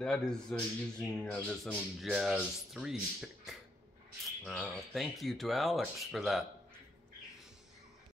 That is uh, using uh, this little Jazz 3 pick. Uh, thank you to Alex for that.